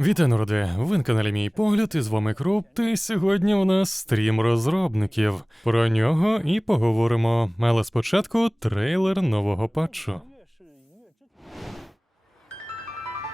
Вітаю, народи! Ви на каналі Мій Погляд, і з вами Круп, та сьогодні у нас стрім розробників. Про нього і поговоримо. Але спочатку трейлер нового патчу.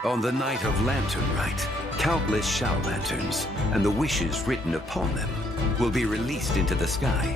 On the night of Lantern Night, countless shout lanterns and the wishes written upon them will be released into the sky.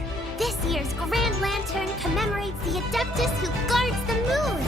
This year's Grand Lantern commemorates the Adeptus who guards the moon.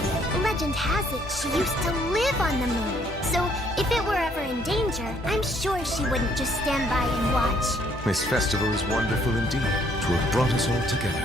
Legend has it she used to live on the moon. So if it were ever I'm sure she wouldn't just stand by and watch. This festival is wonderful indeed to have brought us all together.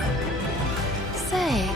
Say,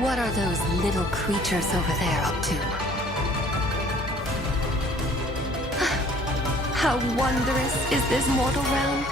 what are those little creatures over there up to? How wondrous is this mortal realm?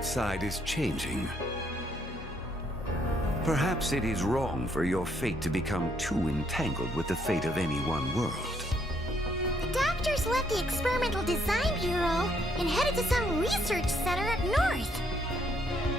Outside is changing. Perhaps it is wrong for your fate to become too entangled with the fate of any one world. The doctors left the Experimental Design Bureau and headed to some research center up north.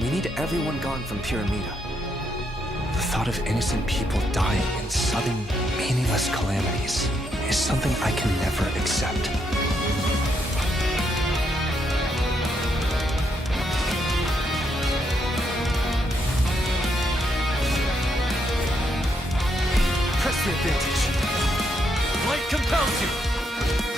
We need everyone gone from Pyramida. The thought of innocent people dying in sudden, meaningless calamities is something I can never accept.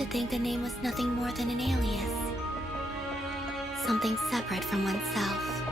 To think a name was nothing more than an alias. Something separate from oneself.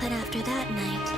But after that night,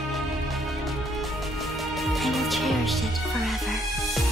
I will cherish it forever.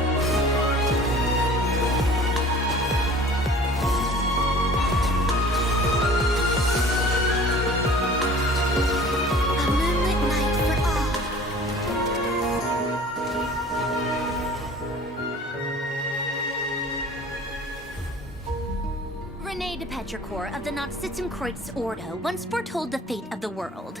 De of the Nazissenkreuz Ordo once foretold the fate of the world.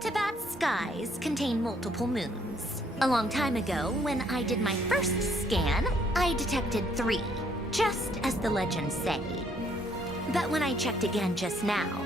Tibet's skies contain multiple moons. A long time ago, when I did my first scan, I detected three, just as the legends say. But when I checked again just now,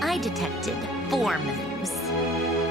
I detected four moons.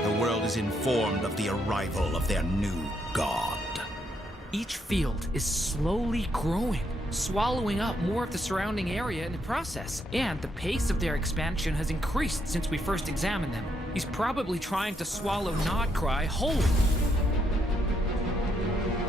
The world is informed of the arrival of their new god. Each field is slowly growing, swallowing up more of the surrounding area in the process. And the pace of their expansion has increased since we first examined them. He's probably trying to swallow Nodcry whole.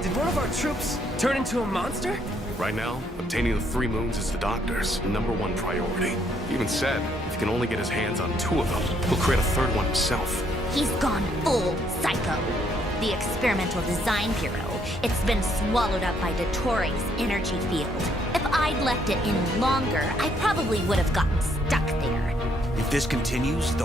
Did one of our troops turn into a monster? Right now, obtaining the three moons is the doctor's number one priority. He even said if he can only get his hands on two of them, he'll create a third one himself. He's gone full psycho. The Experimental Design Bureau, it's been swallowed up by Dottores' energy field. If I'd left it in longer, I probably would have gotten stuck there. If this continues, the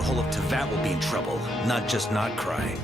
whole of Tavat will be in trouble, not just Nodcry.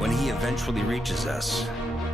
When he eventually reaches us,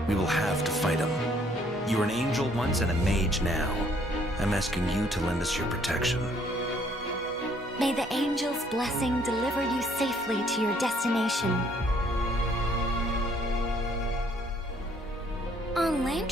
we will have to fight him. You were an angel once and a mage now. I'm asking you to lend us your protection. May the angel's blessing deliver you safely to your destination.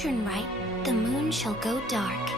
On Lantern Right, the moon shall go dark.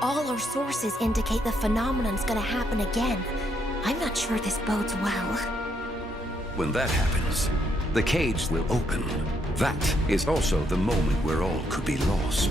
All our sources indicate the phenomenon's gonna happen again. I'm not sure this bodes well. When that happens, the cage will open. That is also the moment where all could be lost.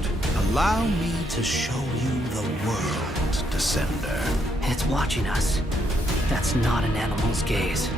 Allow me to show you the world, Descender. It's watching us. That's not an animal's gaze.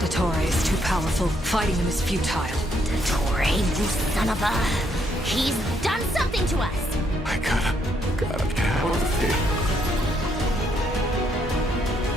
Dottore is too powerful. Fighting him is futile. Dottore, you son of a... He's done something to us! I gotta, gotta get out of.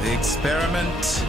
The experiment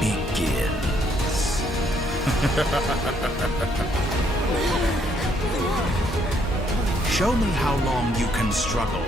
begins. Show me how long you can struggle.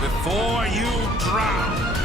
Before you drown!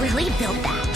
Really built that.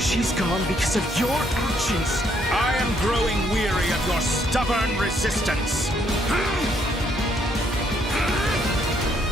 She's gone because of your actions. I am growing weary of your stubborn resistance.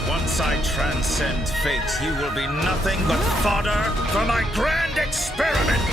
Once I transcend fate, you will be nothing but fodder for my grand experiment!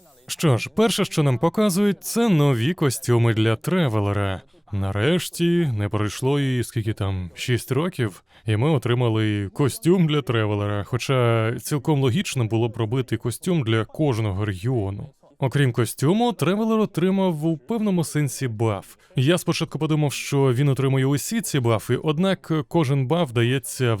Що ж, перше, що нам показують, це нові костюми для тревелера. Нарешті не пройшло і скільки там 6 років, і ми отримали костюм для тревелера. Хоча цілком логічно було б робити костюм для кожного регіону. Окрім костюму, тревелер отримав у певному сенсі баф. Я спочатку подумав, що він отримує усі ці бафи, однак кожен баф дається в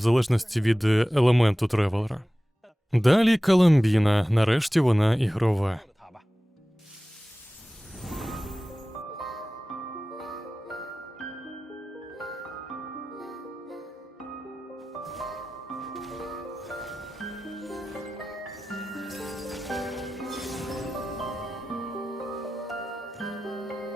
залежності від елементу тревелера. Далі Каламбіна, нарешті вона ігрова.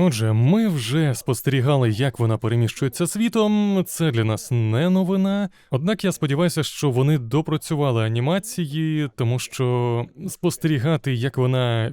Отже, ми вже спостерігали, як вона переміщується світом. Це для нас не новина. Однак я сподіваюся, що вони допрацювали анімації, тому що спостерігати, як вона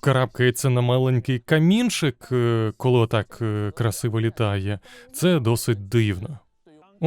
карабкається на маленький камінчик, е, коли отак е, красиво літає, це досить дивно.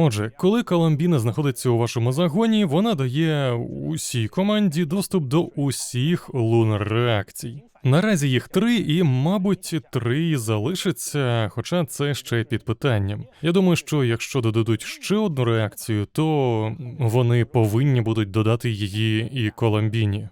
Отже, коли Коломбіна знаходиться у вашому загоні, вона дає усій команді доступ до усіх лунар реакцій. Наразі їх три, і, мабуть, три залишиться, хоча це ще під питанням. Я думаю, що якщо додадуть ще одну реакцію, то вони повинні будуть додати її і Коломбіні.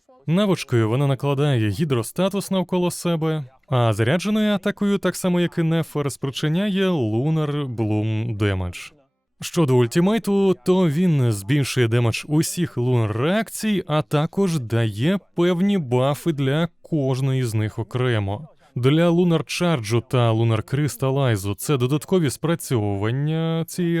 Навичкою вона накладає гідростатус навколо себе, а зарядженою атакою, так само як і Нефер, спричиняє Lunar Bloom Damage. Щодо ультимейту, то він збільшує демедж усіх лунар реакцій, а також дає певні бафи для кожної з них окремо. Для Лунар Чарджу та Лунар Кристалайзу це додаткові спрацьовування цієї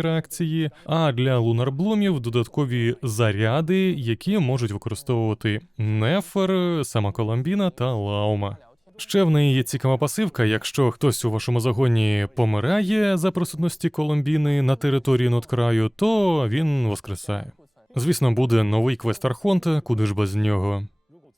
реакції, а для Лунар Блумів додаткові заряди, які можуть використовувати Нефер, сама Коломбіна та Лаума. Ще в неї є цікава пасивка. Якщо хтось у вашому загоні помирає за присутності Коломбіни на території Ноткраю, то він воскресає. Звісно, буде новий квест Архонта, куди ж без нього.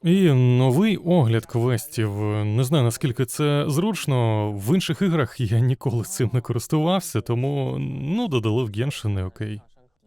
І новий огляд квестів. Не знаю наскільки це зручно. В інших іграх я ніколи цим не користувався, тому ну додали в і окей.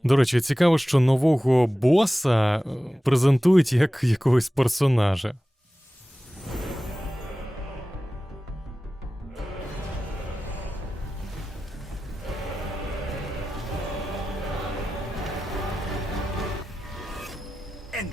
До речі, цікаво, що нового боса е, презентують як якогось персонажа.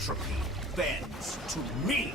Entropy bends to me!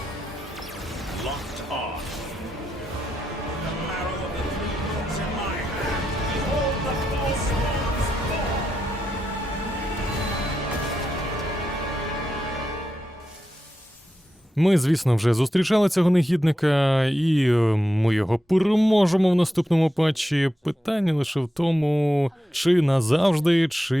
Ми, звісно, вже зустрічали цього негідника, і е, ми його переможемо в наступному патчі. Питання лише в тому, чи назавжди, чи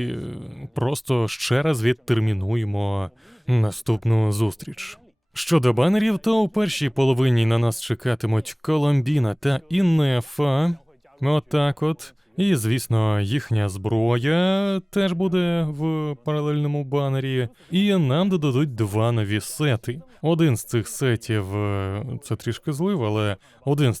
е, просто ще раз відтермінуємо наступну зустріч. Щодо банерів, то у першій половині на нас чекатимуть Коломбіна та Інефа. Отак от. І, звісно, їхня зброя теж буде в паралельному банері. І нам додадуть два нові сети. Один з цих сетів е, це трішки злив, але один з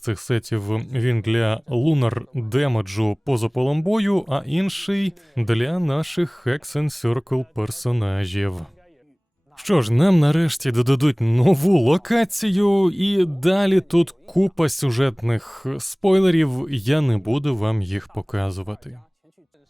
цих сетів він для лунар демеджу поза полем бою, а інший для наших Hex and Circle персонажів. Що ж, нам нарешті додадуть нову локацію, і далі тут купа сюжетних спойлерів, я не буду вам їх показувати.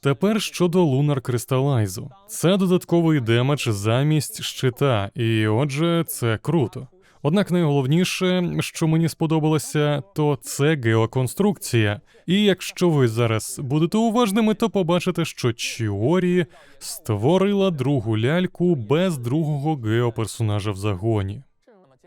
Тепер щодо Crystallize. Це додатковий демедж замість щита, і отже, це круто. Однак найголовніше, що мені сподобалося, то це геоконструкція. І якщо ви зараз будете уважними, то побачите, що Чіорі створила другу ляльку без другого геоперсонажа в загоні.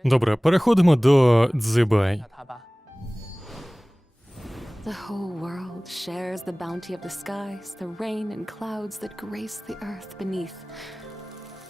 Добре, переходимо до Дзибай. The whole world shares the bounty of the skies, the rain and clouds that grace the earth beneath.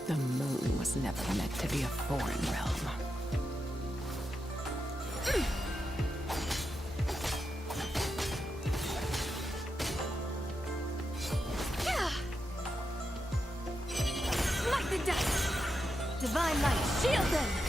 The moon was never meant to be a foreign realm. The light, them!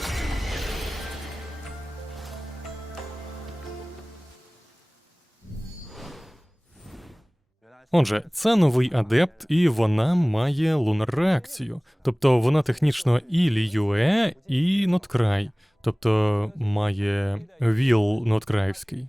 Отже, це новий адепт, і вона має лунар реакцію. Тобто вона технічно і Ліюе, і Ноткрай. Тобто має віл Ноткраївський.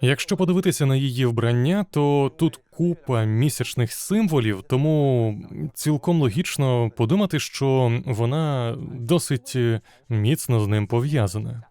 Якщо подивитися на її вбрання, то тут купа місячних символів, тому цілком логічно подумати, що вона досить міцно з ним пов'язана.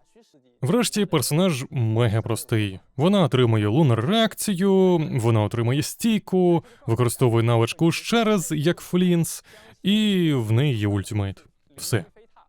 Врешті персонаж мега простий. Вона отримує лунар реакцію, вона отримує стійку, використовує навичку ще раз, як флінс, і в неї є ультимейт. Все.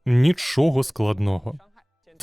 Нічого складного.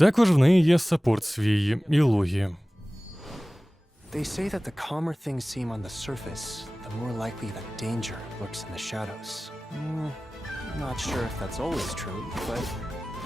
Також в неї є саппорт свій ілугі. They say that the calmer things seem on the surface, the more likely that danger lurks in the shadows. Hmm, not sure if that's always true, but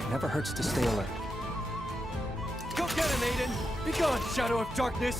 it never hurts to stay alert. Go get him, Aiden! Be gone, Shadow of Darkness!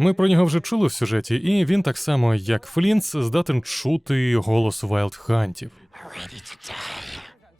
Ми про нього вже чули в сюжеті, і він так само, як Флінс, здатен чути голос Вайлд Хантів.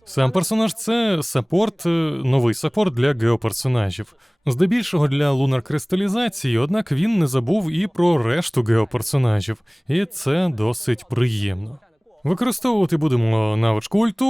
Сам персонаж це саппорт, е, новий саппорт для геоперсонажів. Здебільшого для лунар кристалізації, однак він не забув і про решту геоперсонажів, і це досить приємно. Використовувати будемо навичку ульту,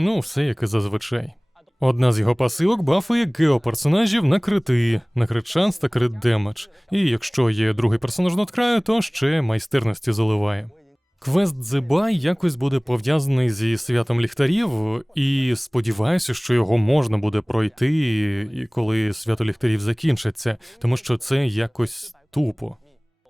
ну, все як і зазвичай. Одна з його пасивок бафує геоперсонажів на крити, на крит шанс та крит демедж. І якщо є другий персонаж над краю, то ще майстерності заливає. Квест Дзебай якось буде пов'язаний зі святом ліхтарів, і сподіваюся, що його можна буде пройти, коли свято ліхтарів закінчиться, тому що це якось тупо.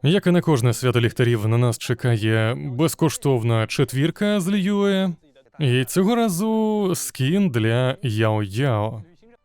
Як і на кожне свято ліхтарів, на нас чекає безкоштовна четвірка з Ліюе, і цього разу скін для Яо-Яо.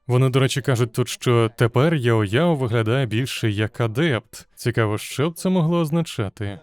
Вони, до речі, кажуть тут, що тепер Яо-Яо виглядає більше як адепт. Цікаво, що б це могло означати.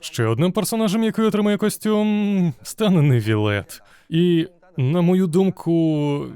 Ще одним персонажем, який отримає костюм, стане Невілет. І, на мою думку,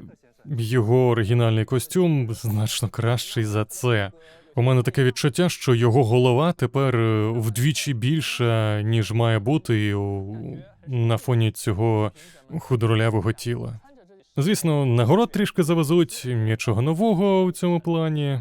його оригінальний костюм значно кращий за це. У мене таке відчуття, що його голова тепер е, вдвічі більша, ніж має бути у... на фоні цього худоролявого тіла. Звісно, нагород трішки завезуть, нічого нового у цьому плані.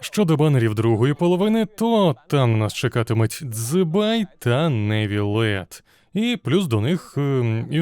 Щодо банерів другої половини, то там нас чекатимуть Дзибай та Невілет, і плюс до них е, і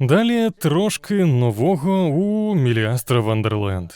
Далі трошки нового у Міліастра Вандерленд.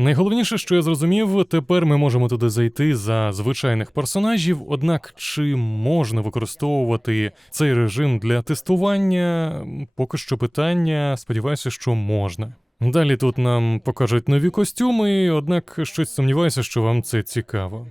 Найголовніше, що я зрозумів, тепер ми можемо туди зайти за звичайних персонажів, однак чи можна використовувати цей режим для тестування? Поки що питання, сподіваюся, що можна. Далі тут нам покажуть нові костюми, однак щось сумніваюся, що вам це цікаво.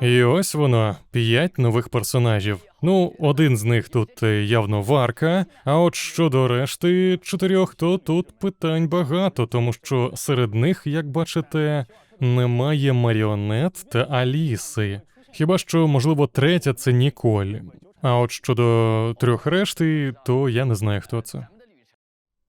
І ось воно п'ять нових персонажів. Ну, один з них тут е, явно варка. А от щодо решти чотирьох, то тут питань багато, тому що серед них, як бачите, немає маріонет та Аліси. Хіба що, можливо, третя це Ніколь. А от щодо трьох решти, то я не знаю, хто це.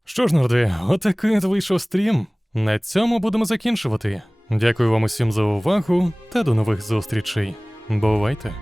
Що ж, норди, отакий от вийшов стрім. На цьому будемо закінчувати. Дякую вам усім за увагу та до нових зустрічей. Бувайте!